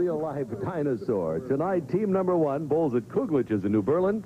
real-life dinosaur. Tonight, team number one bowls at Kuglich's in New Berlin.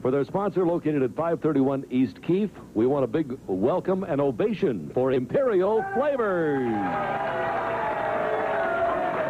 For their sponsor, located at 531 East Keefe, we want a big welcome and ovation for Imperial Flavors.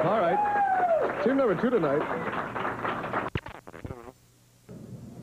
All right. Team number two tonight.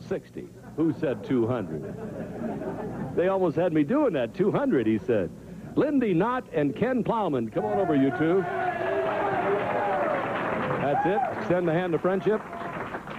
60. Who said 200? They almost had me doing that. 200, he said. Lindy Knott and Ken Plaumann. Come on over, you two. That's it. Extend the hand of friendship.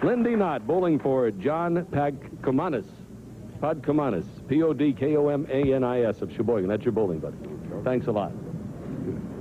Lindy Knott bowling for John Podkomanis. Podkomanis. P-O-D-K-O-M-A-N-I-S of Sheboygan. That's your bowling buddy. Thanks a lot.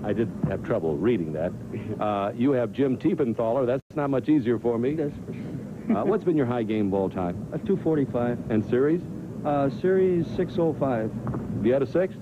I did have trouble reading that. Uh, you have Jim Tiefenthaler. That's not much easier for me. Yes, for sure. Uh, what's been your high game ball time? A 245. And series? Uh, series 605. Have you had a six?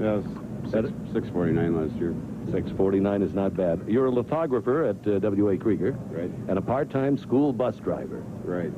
Yes, That- 649 last year. 649 is not bad. You're a lithographer at uh, W.A. Krueger. Right. And a part-time school bus driver. Right.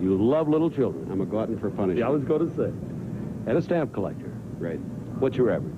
You love little children. I'm a glutton for punishment. Yeah, I was going to say. And a stamp collector. Right. What's your average?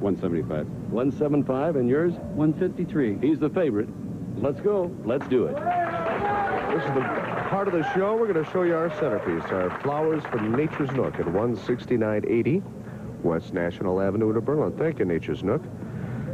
175. 175, and yours? 153. He's the favorite. Let's go. Let's do it. This is the part of the show. We're going to show you our centerpiece, our flowers from Nature's Nook at 16980 West National Avenue in Berlin. Thank you, Nature's Nook.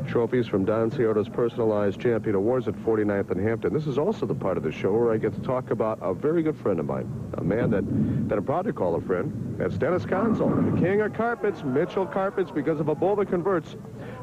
Trophies from Don Cioto's personalized champion awards at 49th and Hampton. This is also the part of the show where I get to talk about a very good friend of mine, a man that, that I'm proud to call a friend. That's Dennis Consul, the king of carpets, Mitchell Carpets, because if a bowler converts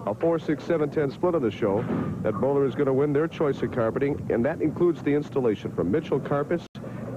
a 4, 6, 7, 10 split on the show, that bowler is going to win their choice of carpeting, and that includes the installation from Mitchell Carpets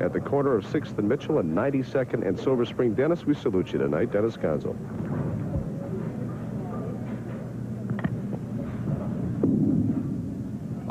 at the corner of 6th and Mitchell and 92nd and Silver Spring. Dennis, we salute you tonight. Dennis Consul.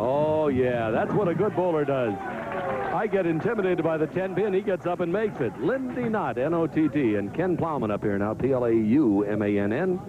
Oh, yeah, that's what a good bowler does. I get intimidated by the 10 pin. He gets up and makes it. Lindy Knott, N-O-T-T, and Ken Plaumann up here now, P-L-A-U-M-A-N-N,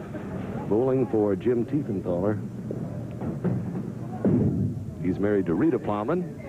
bowling for Jim Tiefenthaler. He's married to Rita Plaumann,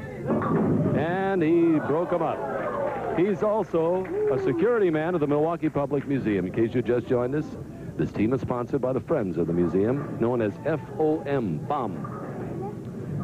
and he broke him up. He's also a security man of the Milwaukee Public Museum. In case you just joined us, this team is sponsored by the Friends of the Museum, known as FOM, BOM.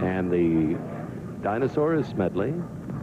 And the dinosaur is Smedley.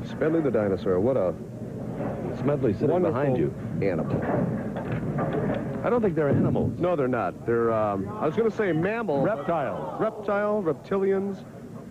Smedley the dinosaur. What a Smedley sitting wonderful behind you. animal. I don't think they're animals. No, they're not. They're, um, I was going to say mammal. Reptiles. Reptile, reptilians,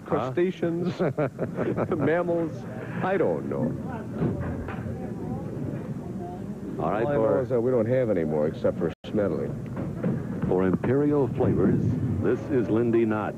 crustaceans, mammals. I don't know. All right, All I know is that we don't have any more except for Smedley. for Imperial Flavors, this is Lindy Knott.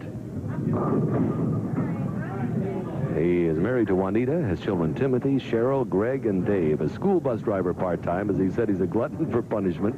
He is married to Juanita, has children Timothy, Cheryl, Greg, and Dave. A school bus driver part-time. As he said, he's a glutton for punishment.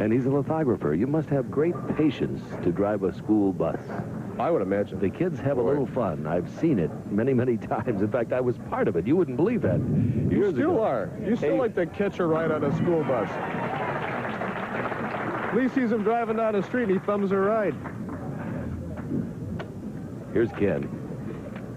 And he's a lithographer. You must have great patience to drive a school bus. I would imagine. The kids have a little fun. I've seen it many, many times. In fact, I was part of it. You wouldn't believe that. You Years still ago. are. You still Hey. like to catch a ride on a school bus. Lee sees him driving down the street and he thumbs a ride. Here's Ken.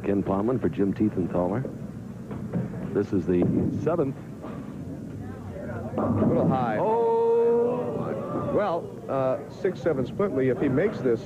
Ken Plaumann for Jim Teeth and Tiefenthaler. This is the seventh. A little high. Oh! Well, uh, 6-7 split Lee, if he makes this,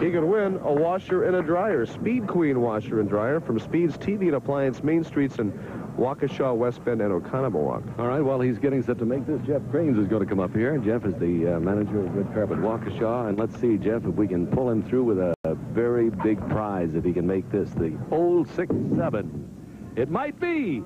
he could win a washer and a dryer. Speed Queen washer and dryer from Speed's TV and Appliance Main Streets in Waukesha, West Bend, and Oconomowoc. All right, while he's getting set to make this, Jeff Cranes is going to come up here. Jeff is the uh, manager of Red Carpet Waukesha. And let's see, Jeff, if we can pull him through with a, a very big prize if he can make this. The old 6-7. It might be.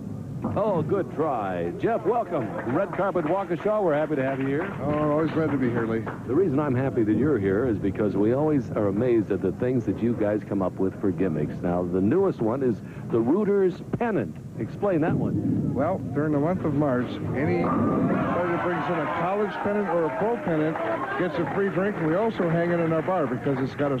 Oh, good try. Jeff, welcome. Red Carpet Waukesha, we're happy to have you here. Oh, always glad to be here, Lee. The reason I'm happy that you're here is because we always are amazed at the things that you guys come up with for gimmicks. Now, the newest one is the Rooters Pennant. Explain that one. Well, during the month of March, anybody that brings in a college pennant or a pro pennant gets a free drink. And we also hang it in our bar because it's got a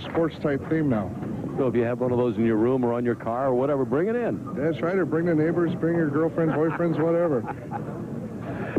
sports-type theme now. So if you have one of those in your room or on your car or whatever, bring it in. That's right, or bring the neighbors, bring your girlfriend, boyfriends, whatever.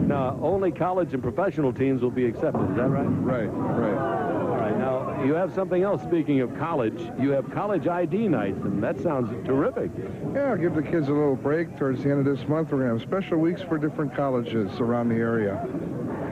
Now, only college and professional teams will be accepted. Is that right? Right, right. All right. Now, you have something else. Speaking of college, you have college ID nights, and that sounds terrific. Yeah, I'll give the kids a little break towards the end of this month. We're going to have special weeks for different colleges around the area.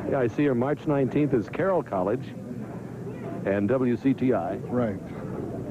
Yeah, I see here March 19th is Carroll College and WCTI. Right.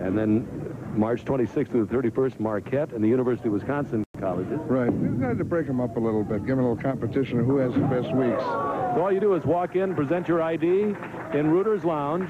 And then March 26th through the 31st, Marquette and the University of Wisconsin colleges. Right. We decided to break them up a little bit, give them a little competition of who has the best weeks. So all you do is walk in, present your ID in Reuter's Lounge,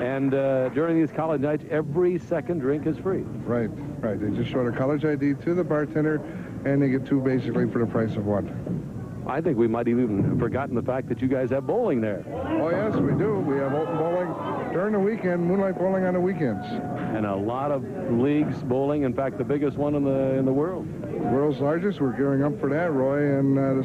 and uh, during these college nights, every second drink is free. Right, right. They just show their college ID to the bartender, and they get two basically for the price of one. I think we might have even forgotten the fact that you guys have bowling there. Oh, yes, we do. We have open bowling during the weekend, moonlight bowling on the weekends. And a lot of leagues bowling, in fact, the biggest one in the in the world. World's largest. We're gearing up for that. Roy and uh, the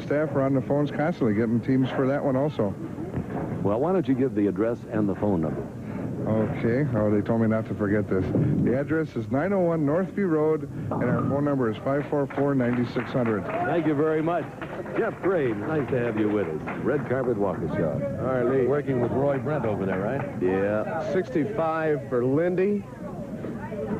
staff are on the phones constantly getting teams for that one also. Well, why don't you give the address and the phone number? Okay. Oh, they told me not to forget this. The address is 901 Northview Road, and our phone number is 544-9600. Thank you very much. Jeff Crane, nice to have you with us. Red Carpet Waukesha. All right, Lee. Working with Roy Brent over there, right? Yeah. 65 for Lindy.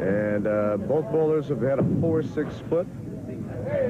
And uh, both bowlers have had a 4-6 foot.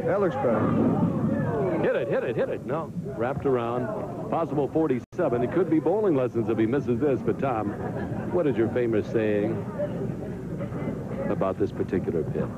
That looks better. Hit it, hit it, hit it. No, wrapped around. Possible 47. It could be bowling lessons if he misses this. But, Tom, what is your famous saying about this particular pin?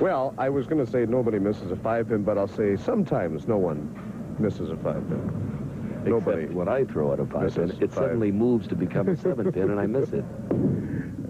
Well, I was going to say nobody misses a five pin, but I'll say sometimes no one misses a five pin. Nobody. Except when I throw it a five pin, it five. suddenly moves to become a seven pin, and I miss it.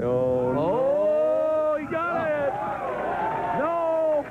Oh, Oh, he got it! No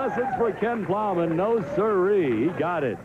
lessons for Ken Plaumann. No sirree. He got it.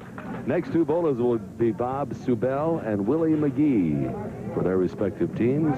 Next two bowlers will be Bob Subel and Willie McGee for their respective teams.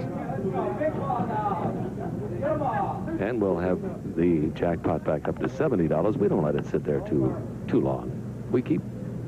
And we'll have the jackpot back up to $70. We don't let it sit there too too long. We keep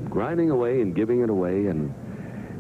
grinding away and giving it away, and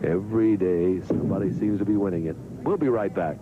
every day somebody seems to be winning it. We'll be right back.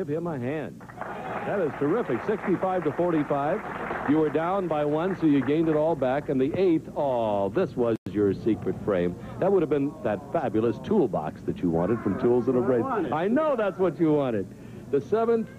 Give him a hand. That is terrific. 65 to 45. You were down by one, so you gained it all back. And the eighth, oh, this was your secret frame. That would have been that fabulous toolbox that you wanted from Tools and Abrasives. I know that's what you wanted. The seventh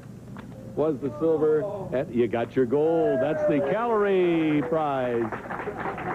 was the silver. And you got your gold. That's the calorie prize.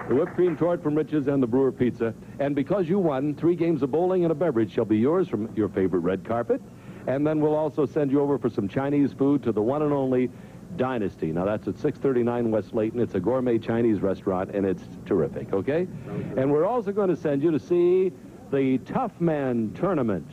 The whipped cream tort from Riches and the Brewer Pizza. And because you won, three games of bowling and a beverage shall be yours from your favorite red carpet. And then we'll also send you over for some Chinese food to the one and only Dynasty. Now, that's at 639 West Layton. It's a gourmet Chinese restaurant, and it's terrific, okay? And we're also going to send you to see the Tough Man Tournament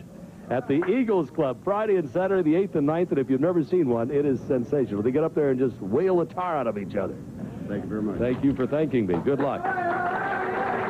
at the Eagles Club Friday and Saturday, the 8th and 9th. And if you've never seen one, it is sensational. They get up there and just wail the tar out of each other. Thank you very much. Thank you for thanking me. Good luck.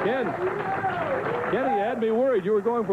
Ken, Kenny, you had me worried. You were going for